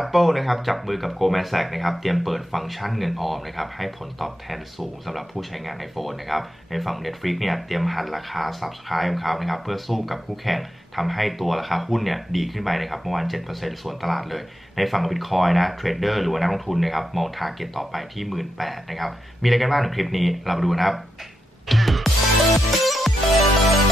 Apple นะครับจับมือกับ Goldman Sachs นะครับเตรียมเปิดฟังก์ชันเงินออมนะครับให้ผลตอบแทนสูงสำหรับผู้ใช้งาน iPhone นะครับในฝั่ง Netflix เนี่ยเตรียมหันราคา Subscribe ของเขานะครับเพื่อสู้กับคู่แข่งทำให้ตัวราคาหุ้นเนี่ยดีขึ้นไปนะครับเมื่อวาน 7%ส่วนตลาดเลย ในฝั่งของ Bitcoin นะเทรดเดอร์หรือว่านักลงทุนนะครับมอง Target ต่อไปที่ 18,000นะครับมีอะไรกันบ้างในคลิปนี้เรามาดูนะครับ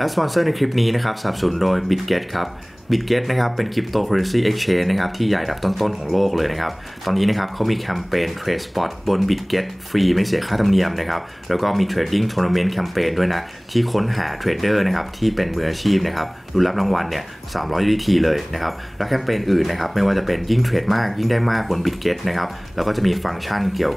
และสปอนเซอร์ในคลิปนี้นะครับสนับสนุนโดย BitGet ครับ BitGet นะครับเป็น Cryptocurrency Exchange นะครับที่ใหญ่อันดับต้นๆของโลกเลยนะครับตอนนี้นะครับเขามีแคมเปญ Trade Spot บน BitGet ฟรีไม่เสียค่าธรรมเนียมนะครับแล้วก็มี Trading Tournament แคมเปญด้วยนะ ที่ค้นหาเทรดเดอร์นะครับที่เป็นมืออาชีพนะครับลุ้นรับรางวัลเนี่ย300 USDT เลยนะครับแล้วแคมเปญอื่นนะครับไม่ว่าจะเป็นยิ่งเทรดมากยิ่งได้มากบน BitGet นะครับแล้วก็จะมีฟังก์ชันเกี่ยว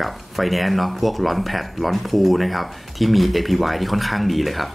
กับ Finance เนาะพวก Launch Pad Launch Pool นะครับที่มี APY ที่ค่อนข้างดีเลยครับ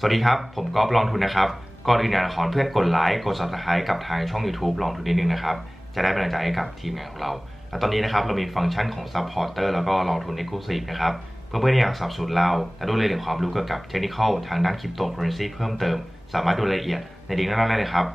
สวัสดีครับ ผมก๊อฟลองทุนนะครับ ก่อนอื่นอยากขอเพื่อนกดไลค์กด subscribe กับทางช่อง YouTube ลองทุนนิดนึงนะครับ จะได้เป็นกำลังใจให้กับทีมงานของเรา และตอนนี้นะครับเรามีฟังก์ชันของ supporter แล้วก็ลองทุน exclusive นะครับ เพื่อนๆที่อยากสนับสนุนเราและดูรายละเอียดความรู้เกี่ยวกับเทคนิคทางด้านคริปโตเคอเรนซีเพิ่มเติม สามารถดูรายละเอียดในลิงก์ด้านล่างได้เลยครับ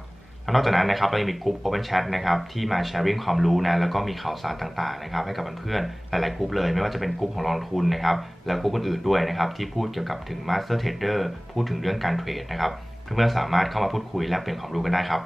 นอกจากนั้นนะครับเรายังมีกลุ่ม Open Chat นะครับที่มา sharing ความรู้นะแล้วก็มีข่าวสารต่างๆนะครับให้กับเพื่อนๆหลายๆกลุ่มเลย ไม่ว่าจะเป็นกลุ่มของลองทุนนะครับแล้วกลุ่มอื่นๆด้วยนะครับที่พูดเกี่ยวกับถึง Master Trader พูดถึงเรื่องการเทรดนะครับเพื่อนๆสามารถเข้ามาพูดคุยและเปลี่ยนความรู้กันได้ครับ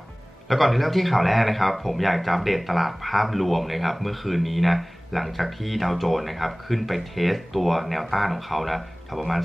แล้วก่อนที่เริ่มที่ข่าวแรกนะครับ ผมอยากจะอัปเดตตลาดภาพรวมนะครับเมื่อคืนนี้นะหลังจากที่ดาวโจนส์นะครับขึ้นไปเทสตัวแนวต้านของเขานะแถวประมาณ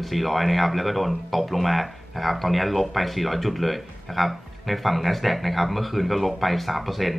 34,000นะครับแล้วก็โดนตบลงมานะครับตอนนี้ลบไป 400 จุดเลยนะครับ ในฝั่ง NASDAQ นะครับเมื่อคืนก็ลบไป 3%น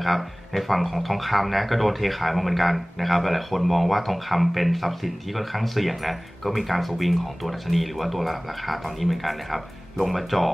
ะครับในฝั่งของทองคำนะก็โดนเทขายมาเหมือนกันนะครับหลายคนมองว่าทองคำเป็นทรัพย์สินที่ค่อนข้างเสี่ยงนะก็มีการสวิงของตัวดัชนี หรือว่าตัวระดับราคาตอนนี้เหมือนกันนะครับลงมาจ่อ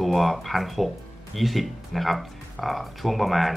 ตัว1,620นะครับช่วงประมาณ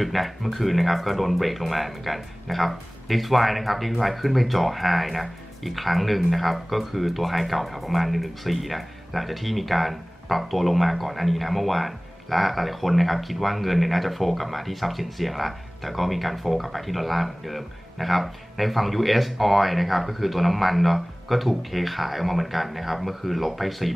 ดึกๆนะเมื่อคืนนะครับก็โดนเบรกลงมาเหมือนกันนะครับ DXY นะครับ DXY ขึ้นไปจ่อไฮนะอีกครั้งหนึ่งนะครับก็คือตัวไฮเก่าแถวประมาณ114นะหลังจากที่มีการ ปรับตัวลงมาก่อนอันนี้นะเมื่อวาน และหลายๆคนนะครับคิดว่าเงินเนี่ยน่าจะโฟกลับมาที่ทรัพย์สินเสี่ยงละแต่ก็มีการโฟกลับไปที่ดอลลาร์เหมือนเดิมนะครับในฝั่ง US oil นะครับก็คือตัวน้ำมันเนาะก็ถูกเทขายออกมาเหมือนกันนะครับเมื่อคืนลบไป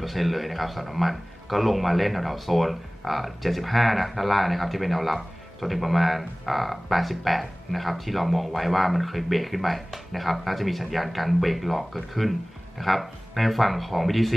4%เลยนะครับสำหรับน้ำมันก็ลงมาเล่นแถวๆโซน75 นะด้านล่างนะครับที่เป็นแนวรับจนถึงประมาณ 88 นะครับที่เรามองไว้ว่ามันเคยเบรกขึ้นไปนะครับน่าจะมีสัญญาณการเบรกหลอกเกิดขึ้นนะครับในฝั่งของ BTC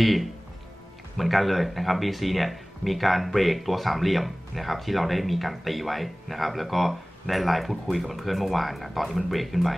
มือนกันเลยนะครับ BC เนี่ยมีการเบรกตัวสามเหลี่ยมนะครับที่เราได้มีการตีไว้นะครับแล้วก็ได้ไลน์พูดคุยกับเพื่อนเมื่อวานนะตอนที่มันเบรกขึ้นไป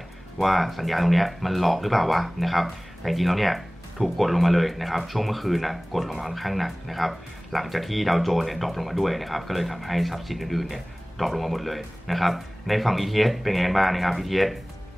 ว่าสัญญาณตรงนี้มันหลอกหรือเปล่าวะนะครับแต่จริงแล้วเนี่ยถูกกดลงมาเลยนะครับช่วงเมื่อคืนนะกดลงมาค่อนข้างหนักนะครับหลังจากที่ดาวโจนส์เนี่ย drop ลงมาด้วยนะครับก็เลยทำให้ทรัพย์สินอื่นๆเนี่ย drop ลงมาหมดเลยนะครับในฝั่ง ETH เป็นไงบ้างนะครับ ETS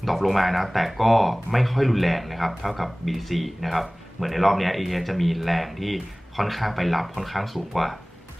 ดรอปลงมานะแต่ก็ไม่ค่อยรุนแรงนะครับเท่ากับ BTC นะครับเหมือนในรอบนี้ ETS จะมีแรงที่ ค่อนข้างไปรับค่อนข้างสูงกว่า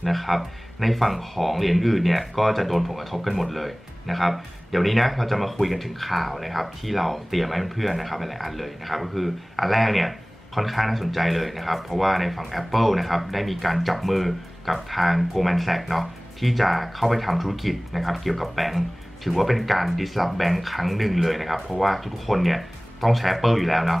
นะครับ ในฝั่งของเหรียญอื่นเนี่ยก็จะโดนผลกระทบกันหมดเลยนะครับ เดี๋ยวนี้นะเราจะมาคุยกันถึงข่าวนะครับที่เราเตรียมไว้เพื่อนๆนะครับหลายอันเลยนะครับ ก็คืออันแรกเนี่ยค่อนข้างน่าสนใจเลยนะครับ เพราะว่าในฝั่ง Apple นะครับได้มีการจับมือกับทาง Goldman Sachs เนาะที่จะเข้าไปทำธุรกิจนะครับเกี่ยวกับแบงค์ถือว่าเป็นการ disrupt แบงค์ครั้งหนึ่งเลยนะครับ เพราะว่าทุกๆคนเนี่ยต้องใช้ Apple อยู่แล้วเนาะ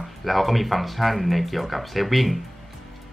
แล้วเขาก็มีฟังก์ชันในเกี่ยวกับ saving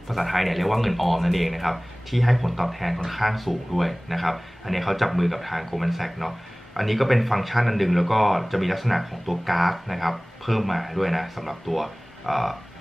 ภาษาไทยเนี่ยเรียกว่าเงินออมนั่นเองนะครับที่ให้ผลตอบแทนค่อนข้างสูงด้วยนะครับอันนี้เขาจับมือกับทาง Goldman Sachs เนาะอันนี้ก็เป็นฟังก์ชันอันหนึ่งแล้วก็จะมีลักษณะของตัวการ์ดนะครับเพิ่มมาด้วยนะสำหรับตัว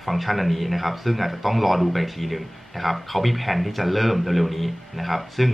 ฟังก์ชันอันนี้นะครับซึ่งอาจจะต้องรอดูไปทีหนึ่งนะครับเขามีแผนที่จะเริ่มเร็วๆนี้นะครับซึ่ง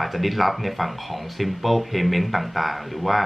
อาจจะดิสรับในฝั่งของ simple payment ต่างๆ หรือว่า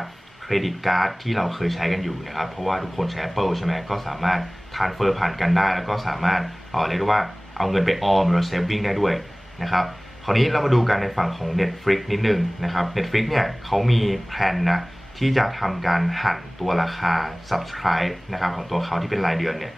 credit card ที่เราเคยใช้กันอยู่นะครับเพราะว่าทุกคนใช้ Apple ใช่ไหมก็สามารถ transfer ผ่านกันได้ แล้วก็สามารถเรียกว่า เอาเงินไปออมหรือ saving ได้ด้วยนะครับคราวนี้เรามาดูกันในฝั่งของ Netflix นิดนึงนะครับ Netflix เนี่ยเขามีแผนนะที่จะทำการหั่นตัวราคา subscribe นะครับของตัวเขาที่เป็นรายเดือนเนี่ย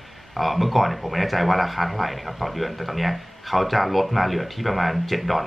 เมื่อก่อนเนี่ยผมไม่แน่ใจว่าราคาเท่าไหร่นะครับต่อเดือน แต่ตอนนี้เขาจะลดมาเหลือที่ประมาณ 7 ดอล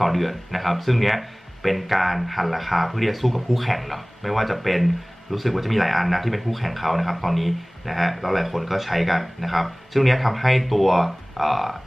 ต่อเดือนนะครับ ซึ่งเนี้ยเป็นการหั่นราคาเพื่อที่จะสู้กับคู่แข่งเนาะไม่ว่าจะเป็น รู้สึกว่าจะมีหลายอันนะที่เป็นคู่แข่งเขานะครับตอนนี้นะฮะแล้วหลายคนก็ใช้กันนะครับ ซึ่งนี้ทำให้ตัว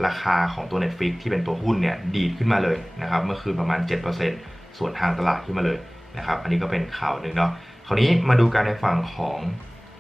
ราคาของตัว Netflix ที่เป็นตัวหุ้นเนี่ยดีดขึ้นมาเลยนะครับเมื่อคืนประมาณ7%นส่วนทางตลาดขึ้นมาเลยนะครับ อันนี้ก็เป็นข่าวหนึ่งเนาะคราวนี้มาดูกันในฝั่งของ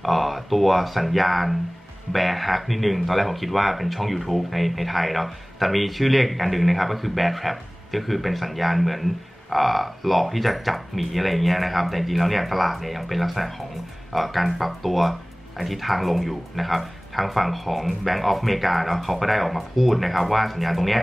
ออตัวสัญญาณแบร์ฮักนิดนึง ตอนแรกผมคิดว่าเป็นช่อง YouTube ในในไทยเนาะแต่มีชื่อเรียกอีกอันหนึ่งนะครับ ก็คือแบร์แทรปก็คือเป็นสัญญาณเหมือน หลอกที่จะจับหมีอะไรเงี้ยนะครับ แต่จริงแล้วเนี่ยตลาดเนี่ยยังเป็นลักษณะของอการปรับตัวอทิศทางลงอยู่นะครับ ทางฝั่งของ Bank of America เนาะเขาก็ได้ออกมาพูดนะครับ ว่าสัญญาณตรงเนี้ย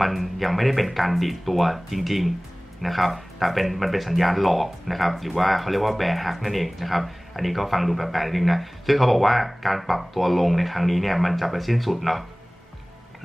มันยังไม่ได้เป็นการดีดตัวจริงๆนะครับ แต่เป็นมันเป็นสัญญาณหลอกนะครับ หรือว่าเขาเรียกว่าแบร์ฮักนั่นเองนะครับ อันนี้ก็ฟังดูแปลกๆนิดนึงนะ ซึ่งเขาบอกว่าการปรับตัวลงในครั้งนี้เนี่ยมันจะไปสิ้นสุดเนาะ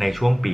ในช่วงปี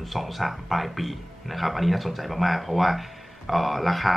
2023 ปลายปีนะครับ อันนี้น่าสนใจมากๆ เพราะว่า ราคา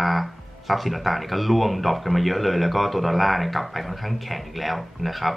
ทรัพย์สินต่างๆนี่ก็ร่วง drop กันมาเยอะเลย แล้วก็ตัวดอลลาร์เนี่ยกลับไปค่อนข้างแข็งอีกแล้วนะครับ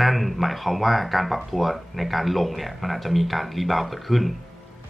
นั่นหมายความว่าการปรับตัวในการลงเนี่ยมันอาจจะมีการ rebound เกิดขึ้น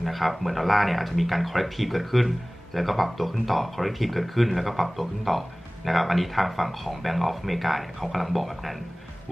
นะครับเหมือนดอลลาร์เนี่ยอาจจะมีการ corrective เกิดขึ้น แล้วก็ปรับตัวขึ้นต่อ corrective เกิดขึ้น แล้วก็ปรับตัวขึ้นต่อนะครับอันนี้ทางฝั่งของ Bank of America เนี่ยเขากำลังบอกแบบนั้น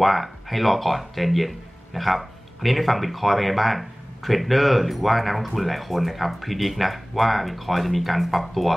ว่าให้รอก่อนใจเย็นนะครับคราวนี้ในฝั่ง Bitcoin เป็นไงบ้างเทรดเดอร์หรือว่านักลงทุนหลายคนนะครับพิจิตรนะว่า Bitcoin จะมีการปรับตัว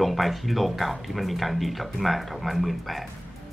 ลงไปที่โลเก่าที่มันมีการดีดกลับขึ้นมาแถวประมาณ1 8ื่น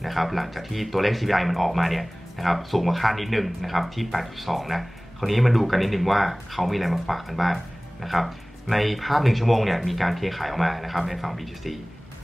นะครับหลังจากที่ตัวเลข CPI มันออกมาเนี่ยนะครับสูงกว่าคาดนิดนึงนะครับที่ 8.2 นะคราวนี้มาดูกันนิดนึงว่าเขามีอะไรมาฝากกันบ้างนะครับในภาพ 1 ชั่วโมงเนี่ยมีการเทขายออกมานะครับในฝั่ง BTC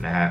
นะฮะ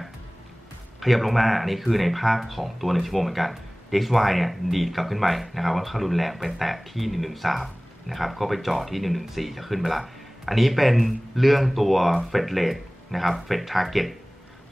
ขยับลงมาอันนี้คือในภาพของตัว 1 ชั่วโมงเหมือนกัน DXY เนี่ยดีดกลับขึ้นไปนะครับว่าค่ารุนแรงไปแตะที่ 113 นะครับก็ไปจอดที่ 114 จะขึ้นไปละอันนี้เป็นเรื่องตัว Fed Rate นะครับเฟดทาร์เก็ต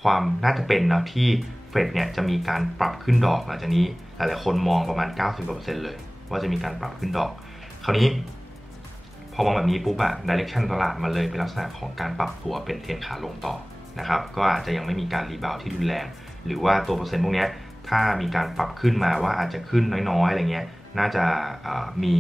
ความน่าจะเป็นนะที่เฟดเนี่ยจะมีการปรับขึ้นดอกหลังจากนี้หลายๆคนมองประมาณ 90%เลย ว่าจะมีการปรับขึ้นดอก คราวนี้ พอมองแบบนี้ปุ๊บอะ direction ตลาดมาเลยเป็นลักษณะของการปรับตัวเป็นเทรนขาลงต่อนะครับก็อาจจะยังไม่มีการ rebound ที่รุนแรง หรือว่าตัวเปอร์เซ็นต์พวกนี้ถ้ามีการปรับขึ้นมาว่าอาจจะขึ้นน้อยๆอะไรเงี้ยน่าจะมี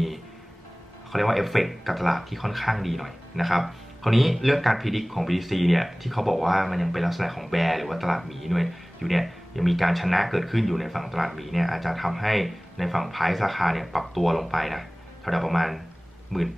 เขาเรียกว่าเอฟเฟกกับตลาดที่ค่อนข้างดีหน่อยนะครับ คราวนี้เรื่องการ predict ของ BTC เนี่ยที่เขาบอกว่ามันยังเป็นลักษณะของ bear หรือว่าตลาดหมีด้วยอยู่เนี่ยยังมีการชนะเกิดขึ้นอยู่ในฝั่งตลาดหมีเนี่ยอาจจะทำให้ในฝั่งไพรซ์ราคาเนี่ยปรับตัวลงไปนะแถวๆประมาณ 1 8ื่น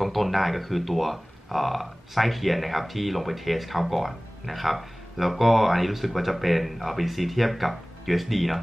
ต้นๆได้ก็คือตัวไส้เทียนนะครับที่ลงไปเทสเขาก่อนนะครับแล้วก็อันนี้รู้สึกว่าจะเป็น BTC เทียบกับ USD เนาะ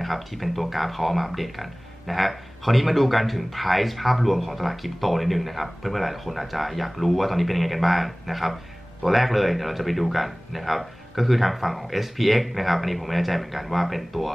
นะครับที่เป็นตัวกราฟเขามาอัปเดตกัน นะฮะคราวนี้มาดูกันถึง price ภาพรวมของตลาดคริปโตนิดนึงนะครับ เพื่อนๆหลายคนอาจจะอยากรู้ว่าตอนนี้เป็นยังไงกันบ้างนะครับ ตัวแรกเลยเดี๋ยวเราจะไปดูกันนะครับก็คือทางฝั่งของ SPX นะครับ อันนี้ผมไม่แน่ใจเหมือนกันว่าเป็นตัว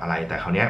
อะไรแต่คราวนี้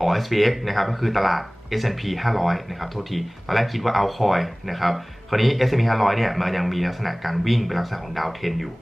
อ๋อ SPX นะครับก็คือตลาด S&P 500 นะครับ โทษที ตอนแรกคิดว่าเอาคอยนะครับ คราวนี้ S&P 500 เนี่ย มันยังมีลักษณะการวิ่งเป็นลักษณะของดาวเทนอยู่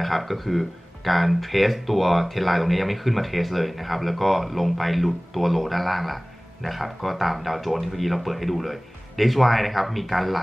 นะครับ ก็คือ การ test ตัว trendline ตรงนี้ยังไม่ขึ้นมา test เลยนะครับ แล้วก็ลงไปหลุดตัว low ด้านล่างละนะครับ ก็ตามดาวโจนส์ที่เมื่อกี้เราเปิดให้ดูเลย DXY นะครับ มีการไหล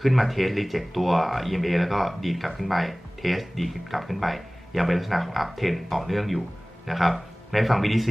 ขึ้นมา test reject ตัว EMA แล้วก็ดีดกลับขึ้นไปtest ดีดกลับขึ้นไป ยังเป็นลักษณะของ up trend ต่อเนื่องอยู่นะครับ ในฝั่ง BTC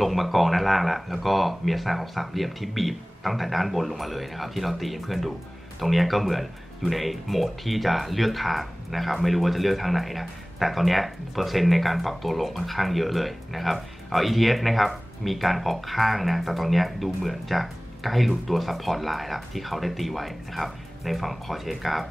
ลงมากองด้านล่างแล้ว แล้วก็มีลักษณะของสามเหลี่ยมที่บีบตั้งแต่ด้านบนลงมาเลยนะครับ ที่เราตีให้เพื่อนดู ตรงนี้ก็เหมือน อยู่ในโหมดที่จะเลือกทางนะครับ ไม่รู้ว่าจะเลือกทางไหนนะ แต่ตอนนี้เปอร์เซ็นต์ในการปรับตัวลงค่อนข้างเยอะเลยนะครับ เอา ETH นะครับ มีการออกข้างนะ แต่ตอนนี้ดูเหมือนจะใกล้หลุดตัว support line แล้วที่เขาได้ตีไว้นะครับ ในฝั่งคอเชกราฟ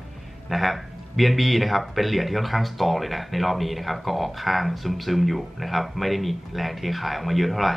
นะฮะ BNB นะครับเป็นเหรียญที่ค่อนข้างสตรองเลยนะในรอบนี้นะครับก็ออกข้างซึมๆอยู่นะครับไม่ได้มีแรงเทขายออกมาเยอะเท่าไหร่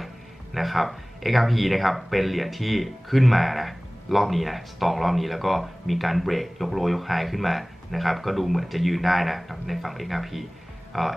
นะครับ XRP นะครับเป็นเหรียญที่ขึ้นมานะ รอบนี้นะสตองรอบนี้แล้วก็มีการเบรกยกโลยกไฮขึ้นมานะครับก็ดูเหมือนจะยืนได้นะในฝั่ง XRP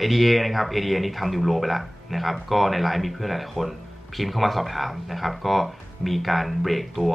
ADA นะครับ ADA นี่ทำนิวโลไปแล้วนะครับก็ในไลฟ์มีเพื่อนหลายๆคนพิมพ์เข้ามาสอบถามนะครับก็มีการเบรกตัว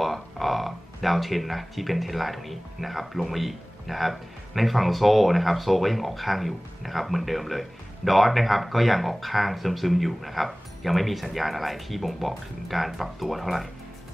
ดาวเทนนะที่เป็นเทนไลน์ตรงนี้นะครับลงมาอีกนะครับในฝั่งโซนะครับโซก็ยังออกข้างอยู่นะครับเหมือนเดิมเลยดอทนะครับก็ยังออกข้างซึมๆอยู่นะครับยังไม่มีสัญญาณอะไรที่บ่งบอกถึงการปรับตัวเท่าไหร่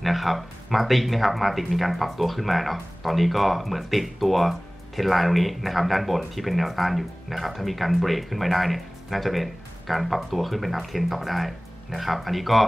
นะครับมาติกนะครับมาติกมีการปรับตัวขึ้นมาเนาะตอนนี้ก็เหมือนติดตัวเทนไลน์ตรงนี้นะครับด้านบนที่เป็นแนวต้านอยู่นะครับถ้ามีการเบรกขึ้นมาได้เนี่ยน่าจะเป็นการปรับตัวขึ้นเป็นอัพเทนต่อได้นะครับอันนี้ก็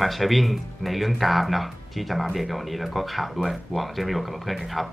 มาใช้วิ่งในเรื่องกราฟเนาะที่จะมาอัปเดตกันวันนี้แล้วก็ข่าวด้วยหวังจะประโยชน์กับเพื่อนกันครับ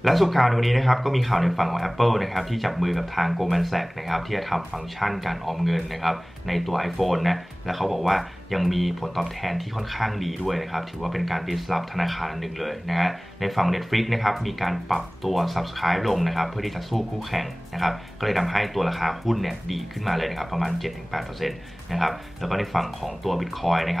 และสุดข่าวในวันนี้นะครับก็มีข่าวในฝั่งของ Apple นะครับที่จับมือกับทาง Goldman Sachs นะครับที่จะทำฟังก์ชันการออมเงินนะครับในตัว iPhone นะและเขาบอกว่ายังมีผลตอบแทนที่ค่อนข้างดีด้วยนะครับ ถือว่าเป็นการ disrupt ธนาคารหนึ่งเลยนะฮะในฝั่ง Netflix นะครับมีการปรับตัว subscribe ลงนะครับเพื่อที่จะสู้คู่แข่งนะครับก็เลยทำให้ตัวราคาหุ้นเนี่ยดีขึ้นมาเลยนะครับประมาณ 7-8%นะครับแล้วก็ในฝั่งของตัว Bitcoin นะค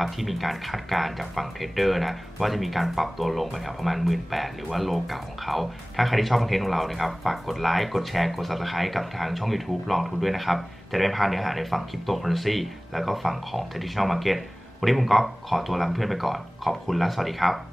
รับที่มีการคาดการณ์จากฝั่ง trader นะว่าจะมีการปรับตัวลงไปแถวประมาณ 18,000หรือว่า low เก่าของเขา ถ้าใครที่ชอบ content ของเรานะครับฝากกดไลค์กดแชร์กด subscribe กับทางช่อง YouTube ลองทุนด้วยนะครับจะได้พลาดเนื้อหาในฝั่งคริปโตเคอเรนซีแล้วก็ฝั่งของ traditional market วันนี้ผมก๊อฟขอตัวลาเพื่อนไปก่อน ขอบคุณและสวัสดีครับ